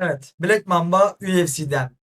Evet. Black Mamba UFC'den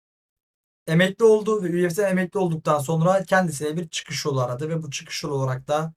emekli oldu ve UFC'den emekli olduktan sonra kendisine bir çıkış yolu aradı ve bu çıkış yolu olarak da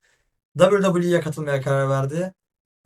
WWE'ye katılmaya karar verdi.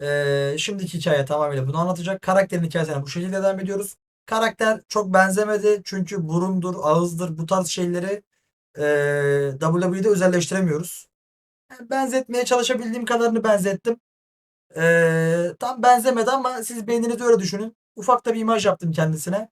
Ee, şimdiki hikaye tamamıyla bunu anlatacak. Karakterin hikayesine bu şekilde devam ediyoruz. Karakter çok benzemedi çünkü burundur, ağızdır bu tarz şeyleri ee, WWE'de özelleştiremiyoruz. Yani benzetmeye çalışabildiğim kadarını benzettim. Ee, tam benzemedi ama siz beyninizi öyle düşünün. Ufak da bir imaj yaptım kendisine.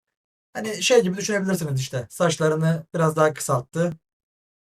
Hani şey gibi düşünebilirsiniz işte. Saçlarını biraz daha kısalttı.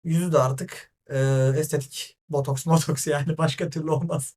Yüzü de artık e, estetik. Botoks motoks yani başka türlü olmaz.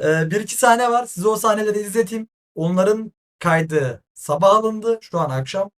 E, bir iki sahne var. Size o sahneleri izleteyim. Onların kaydı sabah alındı. Şu an akşam.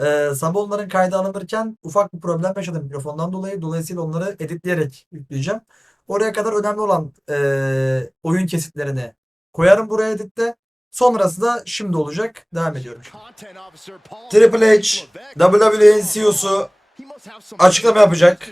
E, sabah onların kaydı alınırken ufak bir problem yaşadım mikrofondan dolayı. Dolayısıyla onları editleyerek yükleyeceğim. Oraya kadar önemli olan e, oyun kesitlerini koyarım buraya editte. Sonrası da şimdi olacak. Devam ediyorum. Triple H, WWE'nin CEO'su açıklama yapacak.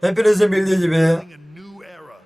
Hepinizin bildiği gibi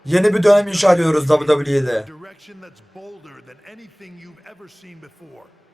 yeni bir dönem inşa ediyoruz WWE'de.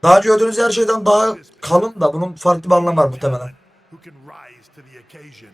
Daha önce gördüğünüz her şeyden daha kalın da bunun farklı bir anlamı var muhtemelen. Who can rise to the occasion.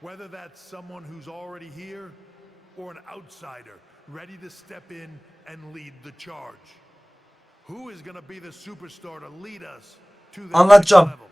Whether that's someone who's already here or an outsider ready to step in and lead the charge. Who is going to be the superstar to lead us to the Anlatacağım. level?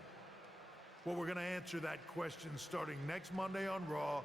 Well, we're going to answer that question starting next Monday on Raw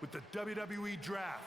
with the WWE Draft.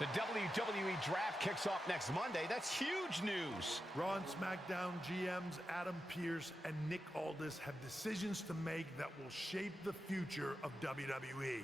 The WWE Draft kicks off next Monday. That's huge news. Raw and SmackDown GMs Adam Pearce and Nick Aldis have decisions to make that will shape the future of WWE.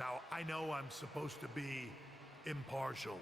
Now, I know I'm supposed to be impartial,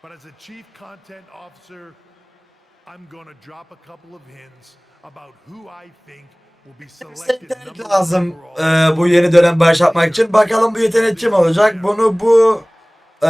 but as a chief content officer, I'm going to drop a couple of hints about who I think will be selected Yetenek number one lazım e, bu yeni dönem başlatmak için. Bakalım bu yetenek kim olacak? Bunu bu e,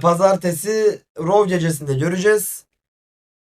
pazartesi Raw gecesinde göreceğiz.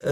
E,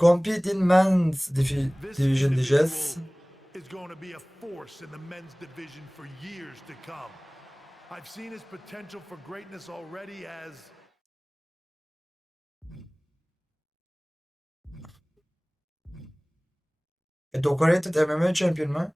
Compete in Men's Divi- Division diyeceğiz. I've seen his potential for greatness already as E, Decorated MMA Champion mu?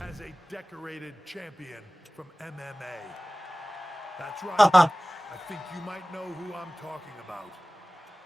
as a decorated champion from MMA. That's right. I think you might know who I'm talking about.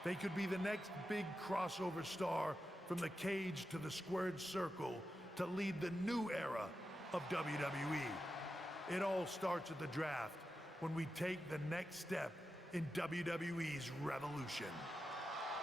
They could be the next big crossover star from the cage to the squared circle to lead the new era of WWE. It all starts at the draft when we take the next step in WWE's revolution.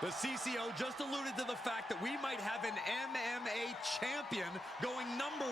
The CCO just alluded to the fact that we might have an MMA champion going number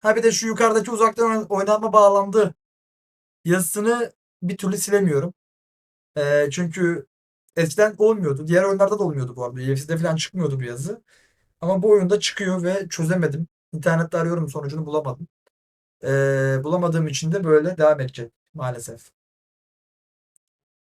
Ha bir de şu yukarıdaki uzaktan oyn- oynanma bağlandı yazısını bir türlü silemiyorum. E, çünkü eskiden olmuyordu. Diğer oyunlarda da olmuyordu bu arada. UFC'de falan çıkmıyordu bu yazı. Ama bu oyunda çıkıyor ve çözemedim. İnternette arıyorum sonucunu bulamadım. E, bulamadığım için de böyle devam edecek maalesef.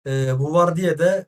E, bu var diye de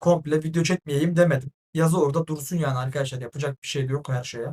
komple video çekmeyeyim demedim. Yazı orada dursun yani arkadaşlar. Yapacak bir şey yok her şeye.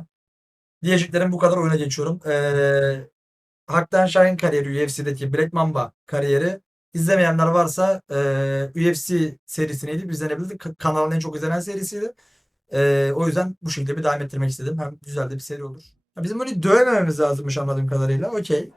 Diyeceklerim bu kadar oyuna geçiyorum. Ee, Haktan Şahin kariyeri UFC'deki Black Mamba kariyeri izlemeyenler varsa e, UFC serisiydi. İzlenebilirdi. Kanalın en çok izlenen serisiydi. Ee, o yüzden bu şekilde bir devam ettirmek istedim. Hem güzel de bir seri olur. Ha, bizim bunu dövmememiz lazımmış anladığım kadarıyla. Okey.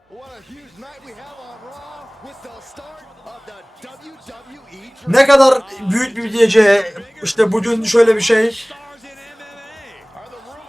Ne kadar büyük bir gece. İşte bugün şöyle bir şey.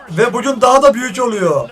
Ve bugün daha da büyük oluyor.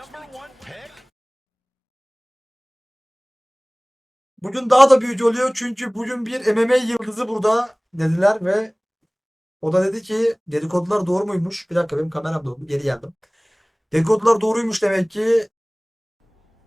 Bugün daha da büyük oluyor çünkü bugün bir MMA yıldızı burada dediler ve o da dedi ki dedikodular doğru muymuş? Bir dakika benim kameram doğru. Geri geldim. Dedikodular doğruymuş demek ki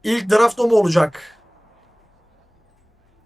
ilk draft o mu olacak?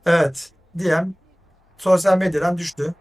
Evet. Diyen sosyal medyadan düştü.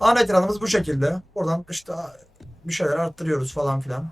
Ana ekranımız bu şekilde. Oradan işte bir şeyler arttırıyoruz falan filan.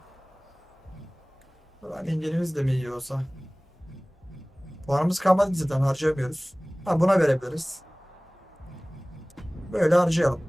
Ulan engelimiz de mi iyi olsa? Puanımız kalmadı zaten harcayamıyoruz. Ha buna verebiliriz. Böyle harcayalım.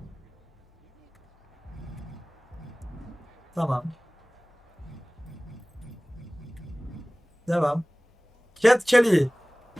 Tamam. Devam. Cat Kelly.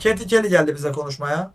Katy Kelly geldi bize konuşmaya.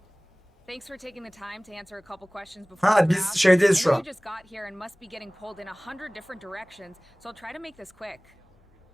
Thanks for taking the time to answer a couple questions before Ha biz şeydeyiz şu an. you just got here and must be getting pulled in a hundred different directions, so I'll try to make this quick.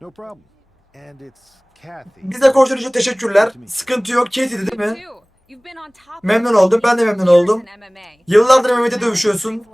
No problem. And it's Kathy. Bize konuştuğun için teşekkürler. Sıkıntı yok. Katy'di değil mi? Memnun oldum, ben de memnun oldum. Yıllardır How dövüşüyorsun.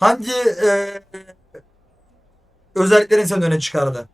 Hangi e, özelliklerin seni öne çıkardı?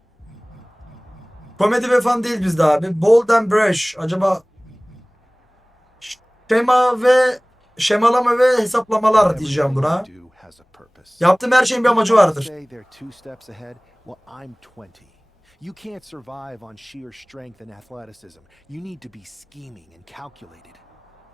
Komedi ve fan değil bizde abi. Bold and brash. Acaba şema ve şemalama ve hesaplamalar diyeceğim buna. Yaptığım her şeyin bir amacı vardır. Say they're two steps ahead. Well, I'm 20. You can't survive on sheer strength and athleticism. You need to be scheming and calculated.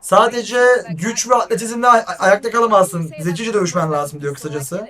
Sadece güç ve atletizmle ay- ayakta kalamazsın. Zekice dövüşmen lazım diyor kısacası.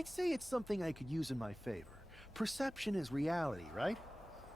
I'd say it's something I could use in my favor. Perception is reality, right?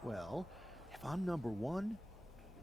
Well, if I'm number one,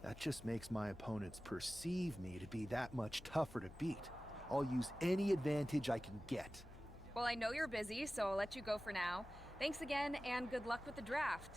that just makes my opponents perceive me to be that much tougher to beat. I'll use any advantage I can get. Well, I know you're busy, so I'll let you go for now. Thanks again, and good luck with the draft.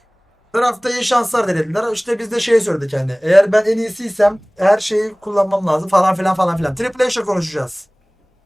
Draftta iyi şanslar dilediler. İşte biz de şey söyledik yani. Eğer ben en iyisiysem her şeyi kullanmam lazım falan filan falan filan. Triple H'le konuşacağız.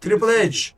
Triple H.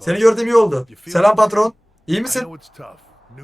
Seni gördüğüm iyi oldu. Selam patron. İyi I misin?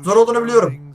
Zor olduğunu biliyorum.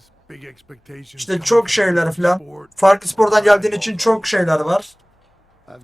İşte çok şeyler sport. Farklı spordan geldiğin için çok şeyler var.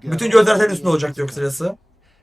Bütün gözler senin üstünde olacak diyor kısacası.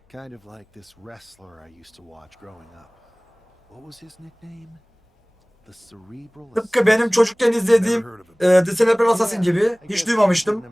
Kind of like this wrestler I used to watch growing up. What was his nickname? Tıpkı benim çocukken izlediğim e, The Cerebral Assassin gibi. Hiç duymamıştım.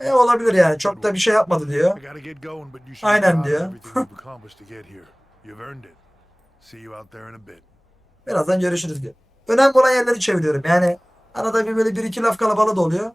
E olabilir yani. Çok da bir şey yapmadı diyor. Aynen diyor. Birazdan görüşürüz diyor. Önemli olan yerleri çeviriyorum. Yani arada bir böyle bir iki laf kalabalığı da oluyor.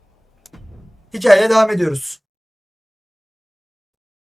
Hikayeye devam ediyoruz.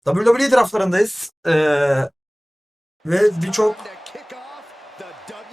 WWE draftlarındayız. Ee, ve birçok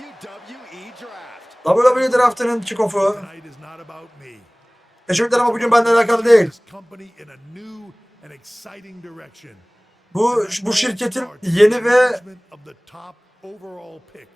WWE draft. WWE draftının kickoff'u. Teşekkürler ama bugün benimle alakalı değil. Bu bu şirketin yeni ve Management of the top overall pick.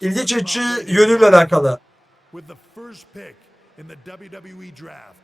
İlgi çekici yönüyle alakalı. With the first pick in the WWE draft,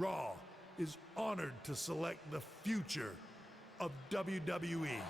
Raw is honored to select the future of. WWE.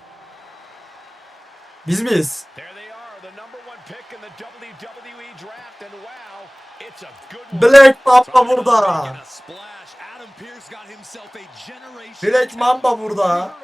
Biz miyiz? There they are, the number one pick in the WWE draft, and wow, it's a good one. Black Mamba burada. Making a splash. Adam Pearce got himself a generation. Black Mamba burada.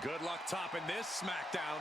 Heard all the rumors, but seeing this play out now really lives up to the hype. Good luck topping this SmackDown.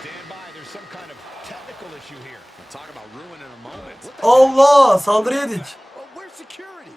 Stand by, there's some kind of technical issue here. We'll talk about ruin in a moment. Allah saldırı yedik. Oh, where's security?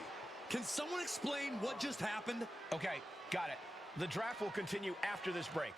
Can someone explain what just happened? Okay, got it. The draft will continue after this break.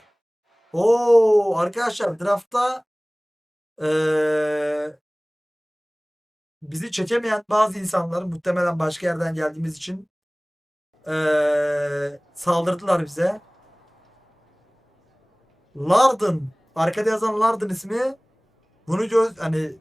Oo arkadaşlar draftta eee, bizi çekemeyen bazı insanlar muhtemelen başka yerden geldiğimiz için eee, saldırdılar bize. Larden arkada yazan Larden ismi bunu göz hani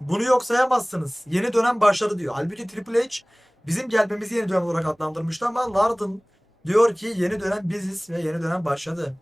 bunu yok sayamazsınız. Yeni dönem başladı diyor. Halbuki Triple H bizim gelmemizi yeni dönem olarak adlandırmıştı ama Larden Diyor ki yeni dönem biziz ve yeni dönem başladı.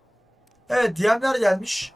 Evet DM'ler gelmiş.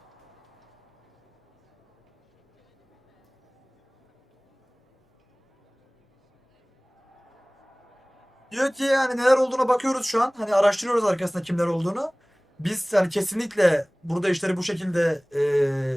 Diyor ki yani neler olduğuna bakıyoruz şu an. Hani araştırıyoruz arkasında kimler olduğunu. Biz hani kesinlikle burada işleri bu şekilde e,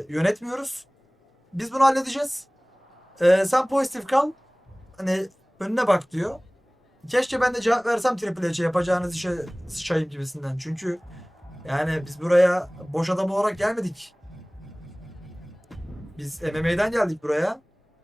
yönetmiyoruz. Biz bunu halledeceğiz. E, sen pozitif kal. Hani önüne bak diyor. Keşke ben de cevap versem Triple H'e yapacağınız işe sıçayım gibisinden. Çünkü yani biz buraya boş adam olarak gelmedik. Biz MMA'den geldik buraya.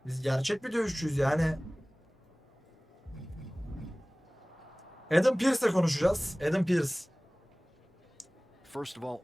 Biz gerçek bir dövüşçüyüz yani. Adam Pearce'le konuşacağız. Adam Pearce. First of all,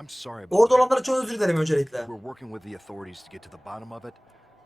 I'm sorry about Orada olanlara çok özür dilerim öncelikle. We're working with the authorities to get to the bottom of it,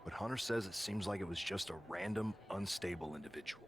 but Hunter says it seems like it was just a random, unstable individual.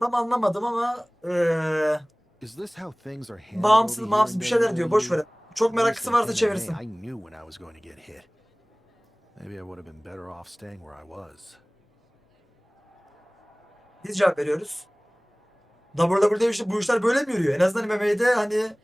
Tam anlamadım ama eee Is this how things are handled bağımsız bağımsız bir şeyler diyor. Boş verin. Çok meraklısı varsa çevirsin. I knew when I was going to get hit. Maybe I would have been better off staying where I was. Biz cevap veriyoruz. WWE'de işte bu işler böyle mi yürüyor? En azından MMA'de hani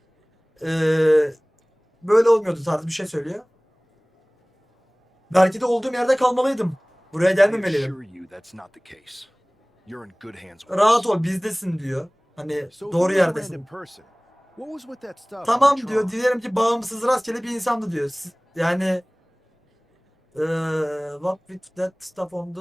eee, böyle olmuyordu tarzı bir şey söylüyor. Belki de olduğum yerde kalmalıydım. Buraya with Rahat ol bizdesin diyor. Hani doğru yerdesin. Tamam diyor. Diyelim ki bağımsız rastgele bir insandı diyor. Siz- Yani eee, what with that stuff on the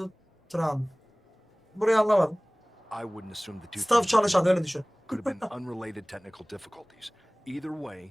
tron. Burayı anlamadım. I wouldn't assume the two Staff çalışan öyle düşün. could have been unrelated technical difficulties. Either way,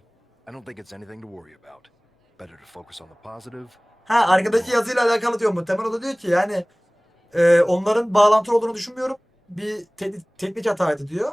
I don't think it's anything to worry about. Better to focus on the positive. Ha arkadaki yazıyla alakalı diyor muhtemelen o da diyor ki yani e, onların bağlantılı olduğunu düşünmüyorum. Bir te- teknik hataydı diyor.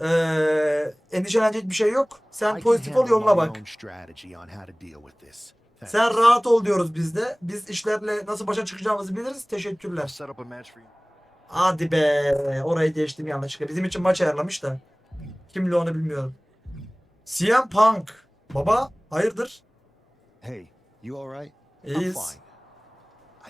E, endişelenecek bir şey yok. Sen pozitif ol yoluna bak. strategy on how to deal with this. Sen rahat ol diyoruz biz de. Biz işlerle nasıl başa çıkacağımızı biliriz. Teşekkürler. set up a match for you. Hadi be. Orayı geçtim yanlışlıkla. Bizim için maç ayarlamış da. Kimle onu bilmiyorum. CM Punk. Baba hayırdır? Hey, you all right? I'm İyiyiz. fine.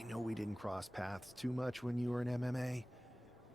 I know we didn't cross paths too much when you were in MMA,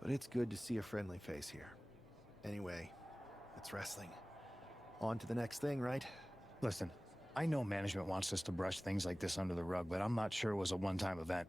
but it's good to see a friendly face here. Anyway, it's wrestling. On to the next thing, right? Listen, I know management wants us to brush things like this under the rug, but I'm not sure it was a one-time event.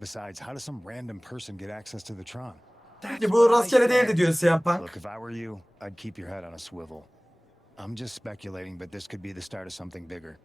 Besides, how does some random person get access to the Tron? Peki bu rastgele değildi diyor CM Punk. Look, if I were you, I'd keep your head on a swivel. I'm just speculating, but this could be the start of something bigger.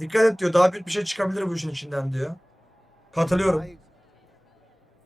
Dikkat et diyor. Daha büyük bir şey çıkabilir bu işin içinden diyor. Katılıyorum. I,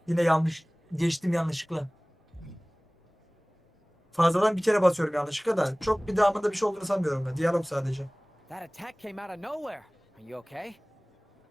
Yine yanlış. Geçtim yanlışlıkla. Fazladan bir kere basıyorum yanlışlıkla da. Çok bir devamında bir şey olduğunu sanmıyorum ben. Diyalog sadece. That attack came out of nowhere. Are you okay?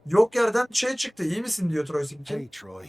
Yok yerden şey çıktı. İyi misin diyor Troy Sink'in. hey, Troy.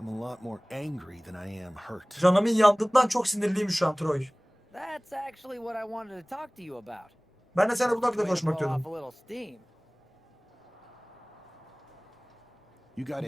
I'm a lot more angry than I am hurt. Canımın yandığından çok sinirliyim şu an Troy. That's actually what I wanted to talk to you about. Ben de seninle bu to konuşmak any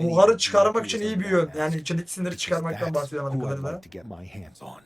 Buharı çıkarmak için iyi bir yön. Yani içindeki siniri çıkarmaktan that's bahsediyor anladığım kadarıyla. like to get my hands on.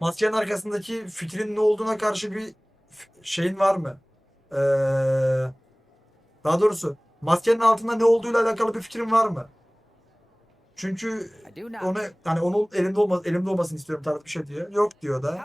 Maskenin arkasındaki fikrin ne olduğuna karşı bir şeyin var mı? Ee, daha doğrusu maskenin altında ne olduğuyla alakalı bir fikrin var mı? Çünkü onu hani onun elinde olma, elimde olmasını istiyorum tarzı bir şey diyor. Yok diyor da.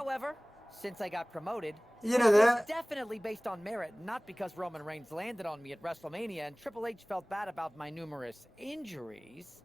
Since I got promoted, Yine de definitely based on merit, not because Roman Reigns landed on me at WrestleMania and Triple H felt bad about my numerous injuries.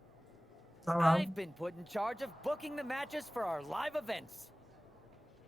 tamam. I've been put in charge of booking the matches for our live events.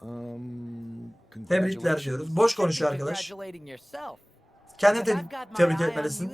Um, Tebrikler diyoruz. Boş konuşuyor arkadaş. Kendini te- tebrik etmelisin.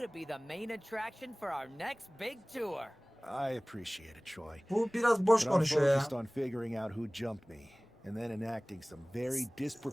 I appreciate it, Troy. Bu biraz boş konuşuyor ya.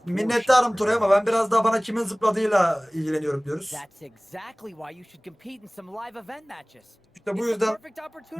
Minnettarım Troy ama ben biraz daha bana kimin zıpladığıyla ilgileniyorum diyoruz. That's exactly why you should compete in some live event matches. İşte bu yüzden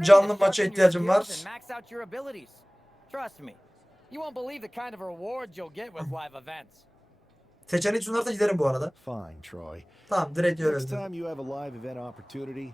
canlı maça ihtiyacım var. Trust me, you won't believe the kind of rewards you'll get with live events. seçenek sunarsa giderim bu arada. Fine, Troy. Tamam direkt öyle Next diyor. time you have a live event opportunity,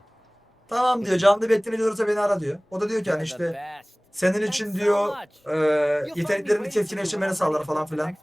Tamam diyor canlı bir etkinlik olursa beni ara diyor. O da diyor ki hani the işte senin için diyor e, yeteneklerini keskinleştirmeni sağlar falan filan.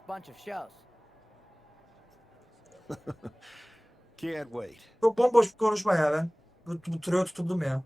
can't wait. Çok bomboş bir konuşma ya ben. Bu, bu türe tutuldum ya.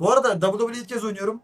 Bu arada WWE ilk kez oynuyorum.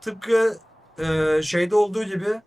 Tıpkı e, şeyde olduğu gibi.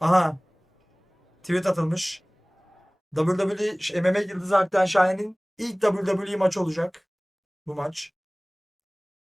Aha. Tweet atılmış. WWE MMA yıldızı Aktan Şahin'in ilk WWE maçı olacak. Bu maç.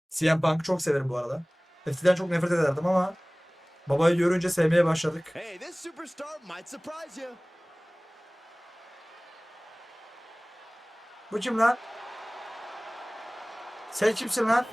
CM Punk çok severim bu arada. Eskiden çok nefret ederdim ama babayı görünce sevmeye başladık. Hey. Bu kim lan? Sen kimsin lan?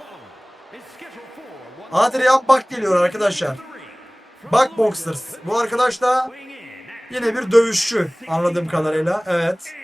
Adrian Bak geliyor arkadaşlar. Bak Boxers. Bu arkadaş da yine bir dövüşçü anladığım kadarıyla. Evet.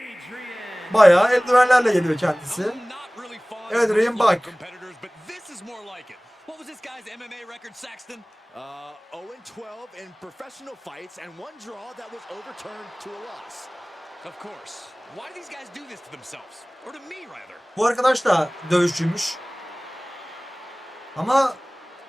Bayağı eldivenlerle geliyor kendisi. Evet, Ryan those Buck. competitors, but this is more like it. What was this guy's MMA record, Saxton? 0 and 12 in professional fights and one draw that was overturned to a loss. Of course. Why do these guys do this to themselves? Or to me, rather? Bu arkadaş da dövüşçüymüş. Ama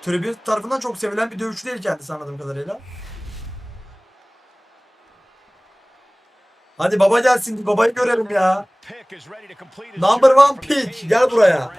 tribün tarafından çok sevilen bir dövüşçü değil kendisi anladığım kadarıyla. Hadi baba gelsin. Babayı görelim ya. Number one pick. Gel buraya.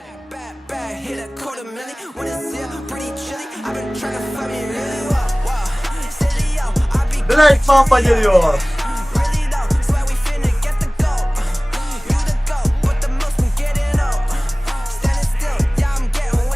to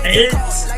the ring. Bad,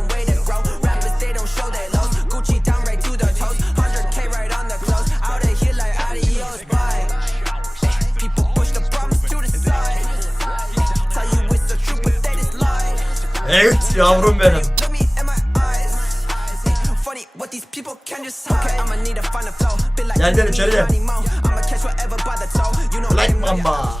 whatever by the toe. You know Black Mamba.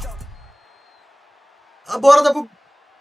Ha, bu arada bu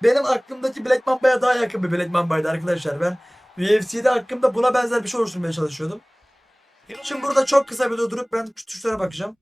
benim aklımdaki Black Mamba'ya daha yakın bir Black Mamba'ydı arkadaşlar. Ben UFC'de hakkımda buna benzer bir şey oluşturmaya çalışıyordum. Şimdi burada çok kısa bir durdurup ben şu tuşlara bakacağım.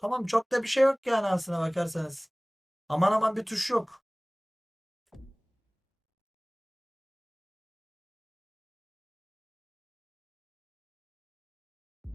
Tamam çok da bir şey yok yani aslına bakarsanız. Aman aman bir tuş yok.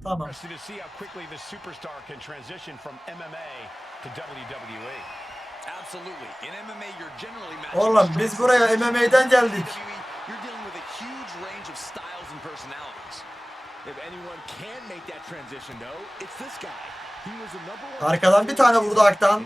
Tamam. Matching Oğlum biz buraya MMA'den geldik. And personalities. If anyone can make that transition, though, it's this guy. Arkadan bir tane vurdu Aktan.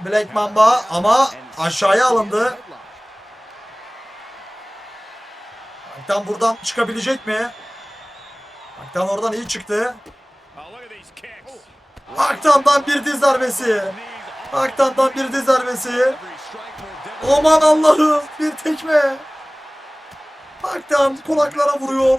Black Mamba ama aşağıya alındı. Aktan buradan çıkabilecek mi? Aktan oradan iyi çıktı. Aktan'dan bir diz darbesi. Aktan'dan bir diz darbesi. Aman Allah'ım bir tekme. Aktan kulaklara vuruyor.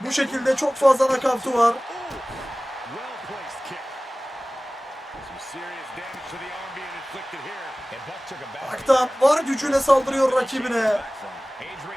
Bu şekilde çok fazla nakavtı var. well placed kick. Some serious damage to the arm being inflicted here. And Buck took a back. Aktan var gücüyle saldırıyor rakibine.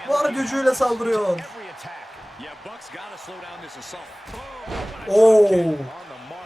Var gücüyle saldırıyor. Oo.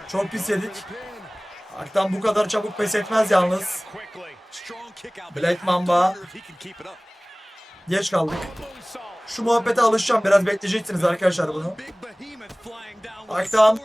Çok pis yedik. Aktan bu kadar çabuk pes etmez yalnız. Black Mamba. Geç kaldık. Şu muhabbete alışacağım. Biraz bekleyeceksiniz arkadaşlar bunu. Aktan.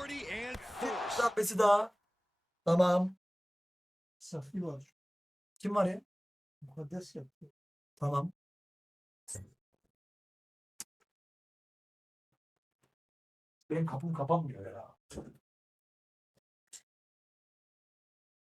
Darbesi daha. Tamam. Safi var. Kim var ya? Mukaddes yaptı. Tamam. Benim kapım kapanmıyor ya.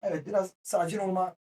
Evet biraz sakin olma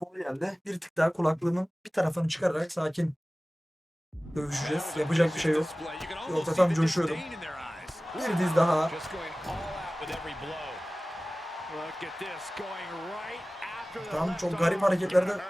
kolu geldi. Bir tık daha kulaklığımın bir tarafını çıkararak sakin dövüşeceğiz. Yapacak bir şey yok. Yoksa tam eyes. Bir diz daha. Look at this going right Tam çok garip hareketlerde.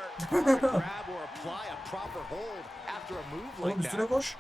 Oğlum üstüne koş.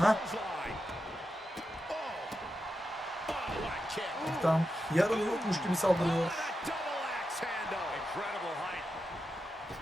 Ha? Tam yarın yokmuş gibi saldırıyor.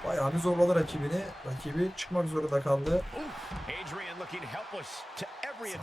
Bayağı bir zorladı rakibini. Rakibi çıkmak zorunda kaldı.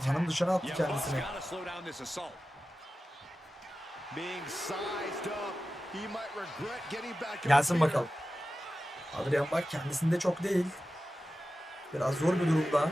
Sahanın dışına attı kendisini. Gelsin bakalım. Adrian bak kendisinde çok değil. Biraz zor bir durumda.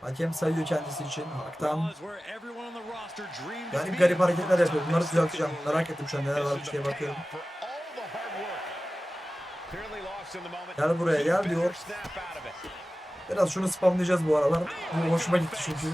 Hakem sayıyor kendisi için. Haktan garip garip hareketler yapıyor. Bunları düzelteceğim. Merak ettim şu an neler This var is bir the şeye bakıyorum. Gel buraya, gel diyor. Biraz şunu spamlayacağız bu aralar. Bu hoşuma gitti çünkü.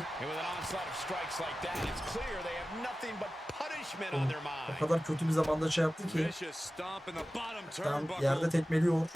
O kadar kötü bir zamanda şey yaptı ki. Tam yerde tekmeliyor.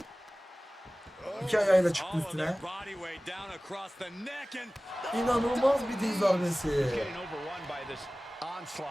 İki ayağıyla çıktı of üstüne. İnanılmaz bir diz darbesi.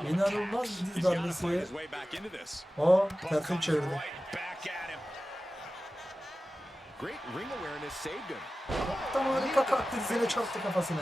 İnanılmaz bir diz darbesi. O comes çevirdi. Tam harika kalktı dizine çarptı kafasını.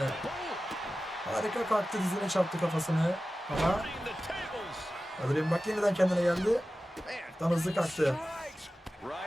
Harika kalktı dizine çarptı kafasını. Ama. Adrian bak yeniden kendine geldi. Tam hızlı kalktı.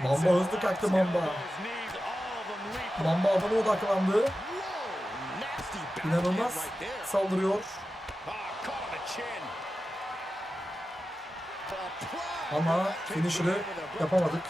Mamba hızlı kalktı Mamba. Mamba adama odaklandı. İnanılmaz saldırıyor. Ama finisher'ı yapamadık.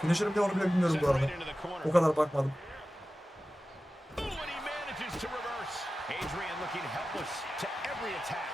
Finisher'ım ne onu bile bilmiyorum bu arada. O kadar bakmadım.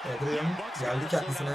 Adrian geldi kendisine.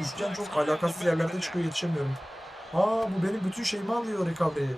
Üçgen çok alakasız yerlerde çıkıyor yetişemiyorum. Aa bu benim bütün şeyimi alıyor recovery.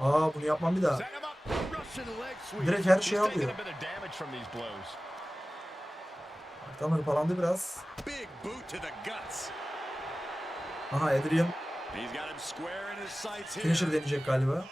Aa bunu yapmam bir daha. Direkt her şeyi alıyor. Tam hırpalandı biraz. Aha Adrian finisher deneyecek galiba.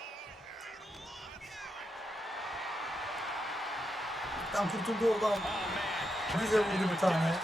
Tam kurtuldu oradan. Oh. Bize vurdu bir tane.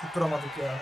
Tutturamadık ya.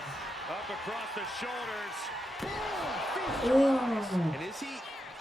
Oo.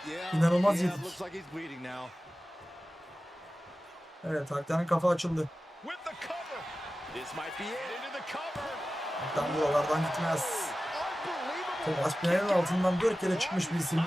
Yeah. İnanılmaz yedik. Evet Haktan'ın kafa açıldı. Haktan buralardan gitmez. Thomas Pinel'in altından dört kere çıkmış bir isim.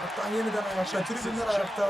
Haktan yeniden ayakta. Tribünler ayakta.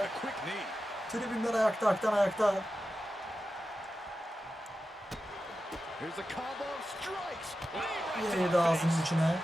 Tribünler ayakta. Haktan ayakta. Here's a combo of strikes. Yine yedi ağzının içine.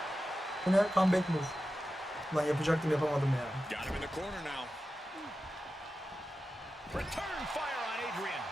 Bu ne? Comeback move. Lan yapacaktım yapamadım ya. Got him in the corner now. Return fire on Adrian.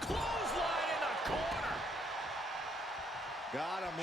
Clothesline in the corner. Got him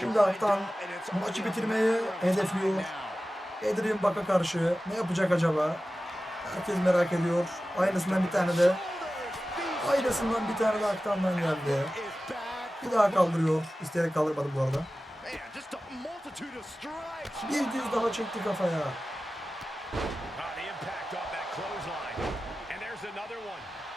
Şimdi it's maçı bitirmeyi hedefliyor. Adrian Bak'a karşı ne yapacak acaba? Herkes merak ediyor. Aynısından bir tane de. Aynısından bir tane de Haktan'dan geldi. Bir daha kaldırıyor. İsteyerek kaldırmadı bu arada. Bir diz daha çekti kafaya.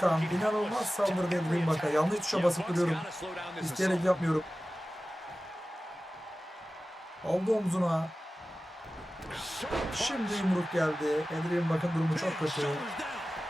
Tamam inanılmaz Adrian Bak'a. attack. Yanlış tuşa basıp duruyorum. İsteyerek yapmıyorum. Aldı omzuna. Şimdi yumruk geldi. Adrian Bak'ın durumu çok kötü.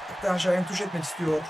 Hatta Şahin tuş etmek istiyor.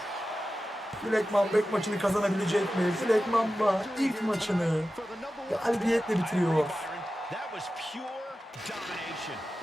Black Mamba ilk maçını kazanabilecek mi? Black Mamba ilk maçını galibiyetle bitiriyor.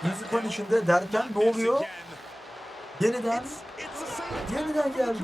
Müzikon içinde derken ne oluyor? Yeniden, yeniden geldi.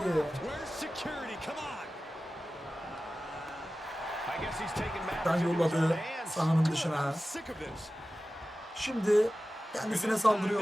Ben yolladı sahanın dışına. Şimdi kendisine saldırıyor.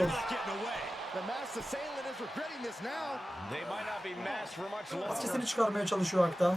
Maskesini çıkarmaya çalışıyor that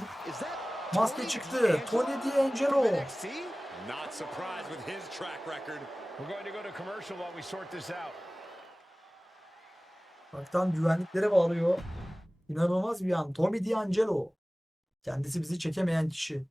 Maske çıktı. Tony D'Angelo. Not surprised with his track record. We're going to go to commercial while we sort this out. Hak'tan güvenliklere bağlıyor. İnanılmaz bir an. Tommy D'Angelo. Kendisi bizi çekemeyen kişi.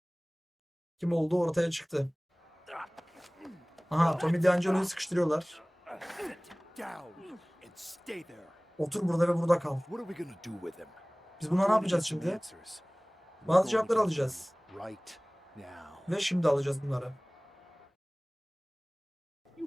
Kim olduğu ortaya çıktı. Aha Tommy D'Angelo'yu sıkıştırıyorlar. Otur burada ve burada kal. Biz buna ne yapacağız şimdi? Bazı cevaplar alacağız. Ve şimdi alacağız bunları.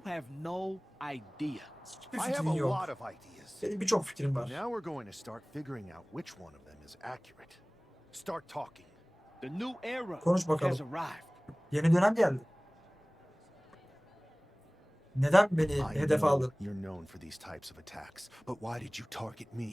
Have no idea. Hiçbir I have fikrin a yok. lot of ideas. Benim birçok fikrim var. Now we're going to start figuring out which one of them is accurate. Start talking. The new era Konuş has bakalım. arrived. Yeni dönem geldi. Neden beni I hedef know aldın? You're known for these types of attacks, but why did you target me?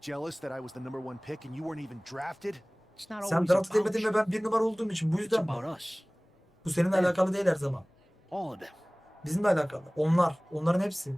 Jealous that I was the number one pick and you weren't even drafted? It's not Sen always draft about edemedin you. ve ben bir numara olduğum için bu It's yüzden mi? about us. Bu seninle alakalı değil her zaman. All of them. Bizimle alakalı. Onlar. Onların hepsi.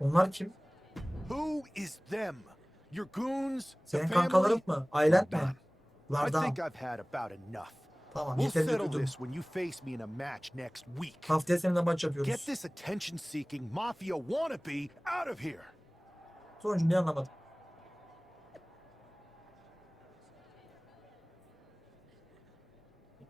Onlar kim? Who is them? Your goons? Senin kankaların mı? Ailen mi? Lardan. Tamam next week. Haftaya seninle maç Get yapıyoruz. this attention-seeking mafia wannabe out of here. Son cümleyi anlamadım.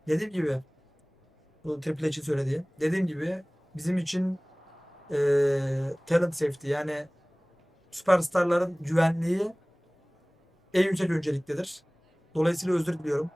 Dediğim gibi bu Triple H'in söylediği. Dediğim gibi bizim için eee talent safety yani süperstarların güvenliği en yüksek önceliktedir. Dolayısıyla özür diliyorum.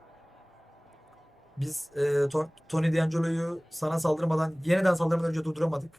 Biz To- Tony D'Angelo'yu sana saldırmadan, yeniden saldırmadan önce durduramadık.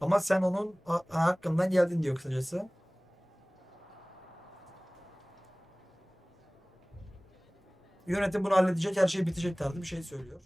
Ama sen onun ha- hakkından geldin diyor kısacası. Yönetim bunu halledecek, her şey bitecek tarzı bir şey söylüyor.